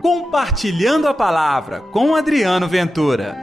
Compartilhando a Palavra com Adriano Ventura.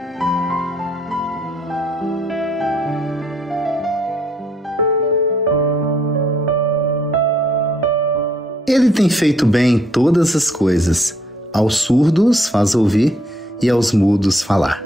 Ele tem feito bem todas as coisas. Aos surdos faz ouvir e aos mudos falar.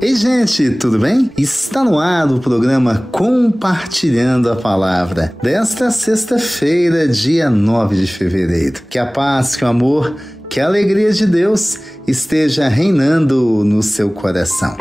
Ei, gente, tudo bem? Está no ar o programa Compartilhando a Palavra desta sexta-feira, dia 9 de fevereiro. Que a paz, que o amor, que a alegria de Deus esteja reinando no seu coração.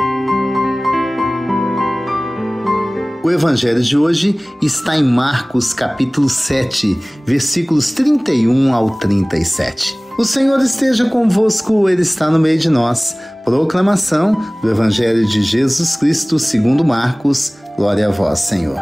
O evangelho de hoje está em Marcos capítulo 7, versículos 31 ao 37. O Senhor esteja convosco, Ele está no meio de nós. Proclamação do Evangelho de Jesus Cristo segundo Marcos. Glória a vós, Senhor.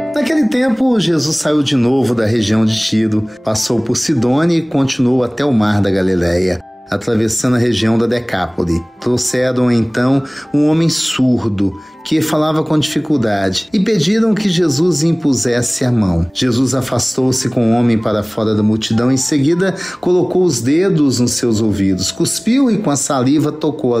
Naquele tempo, Jesus saiu de novo da região de Tiro, passou por Sidônia e continuou até o mar da Galileia atravessando a região da Decápole. Trouxeram então um homem surdo que falava com dificuldade e pediram que Jesus impusesse a mão. Jesus afastou-se com o homem para fora da multidão. Em seguida, colocou os dedos nos seus ouvidos, cuspiu e com a saliva tocou a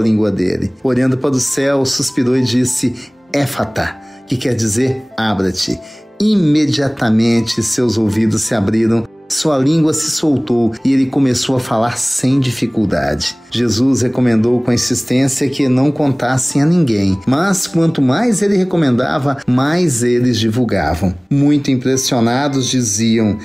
língua dele. Olhando para o céu, suspirou e disse: Éfata, que quer dizer abra-te. Imediatamente seus ouvidos se abriram sua língua se soltou e ele começou a falar sem dificuldade. Jesus recomendou com insistência que não contassem a ninguém, mas quanto mais ele recomendava, mais eles divulgavam. Muito impressionados diziam: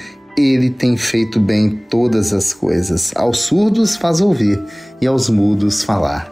ele tem feito bem todas as coisas. Aos surdos faz ouvir e aos mudos falar.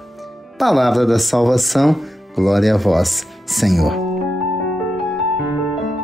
Palavra da salvação, glória a vós, Senhor.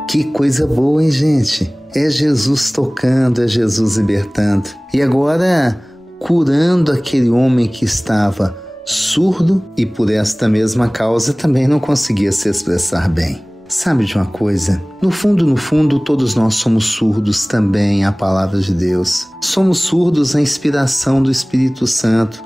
Que coisa boa, hein, gente? É Jesus tocando, é Jesus libertando. E agora curando aquele homem que estava surdo e por esta mesma causa também não conseguia se expressar bem. Sabe de uma coisa? No fundo, no fundo, todos nós somos surdos também à palavra de Deus. Somos surdos à inspiração do Espírito Santo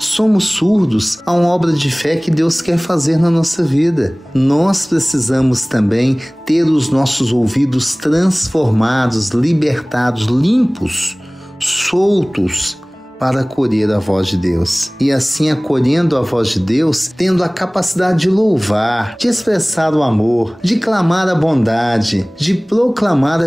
somos surdos a uma obra de fé que Deus quer fazer na nossa vida. Nós precisamos também ter os nossos ouvidos transformados, libertados, limpos, soltos para acolher a voz de Deus. E assim, acolhendo a voz de Deus, tendo a capacidade de louvar, de expressar o amor, de clamar a bondade, de proclamar a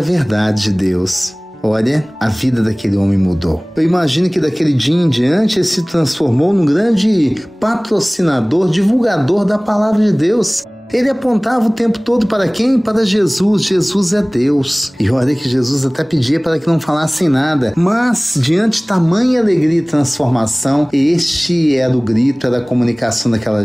verdade de Deus. Olha, a vida daquele homem mudou. Eu imagino que daquele dia em diante ele se transformou num grande patrocinador, divulgador da palavra de Deus. Ele apontava o tempo todo para quem? Para Jesus. Jesus é Deus. E olha que Jesus até pedia para que não falassem nada. Mas, diante de tamanha alegria e transformação, este era o grito, era a comunicação daquela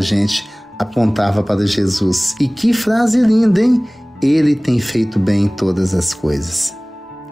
gente. Apontava para Jesus. E que frase linda, hein? Ele tem feito bem todas as coisas.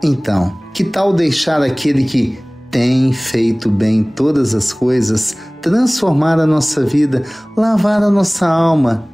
Então, que tal deixar aquele que tem feito bem todas as coisas transformar a nossa vida, lavar a nossa alma,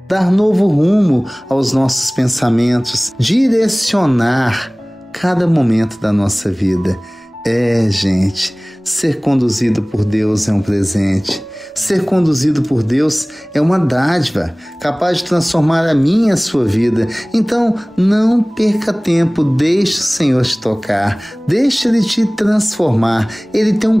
dar novo rumo aos nossos pensamentos, direcionar cada momento da nossa vida? É, gente, ser conduzido por Deus é um presente. Ser conduzido por Deus é uma dádiva, capaz de transformar a minha e a sua vida. Então, não perca tempo, deixe o Senhor te tocar, deixe Ele te transformar. Ele tem um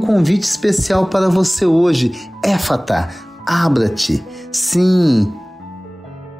convite especial para você hoje. Éfata, abra-te. Sim,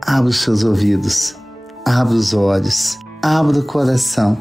abra os seus ouvidos, abra os olhos, abra o coração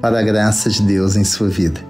para a graça de Deus em sua vida.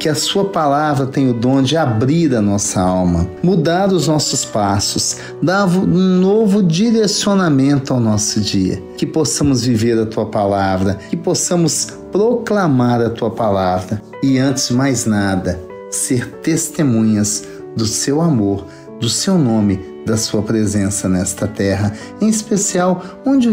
que a Sua palavra tem o dom de abrir a nossa alma, mudar os nossos passos, dar um novo direcionamento ao nosso dia. Que possamos viver a Tua palavra, que possamos proclamar a Tua palavra e, antes de mais nada, ser testemunhas do Seu amor, do Seu nome, da Sua presença nesta terra, em especial onde eu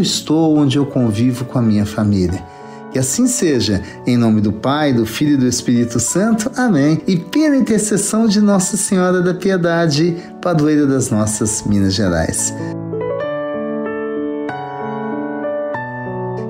estou, onde eu convivo com a minha família Que assim seja, em nome do Pai, do Filho e do Espírito Santo. Amém. E pela intercessão de Nossa Senhora da Piedade, padroeira das nossas Minas Gerais.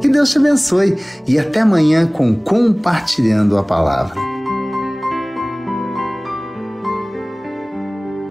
Que Deus te abençoe e até amanhã com Compartilhando a Palavra.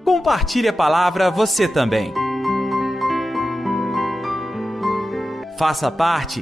Compartilhe a palavra você também. Faça parte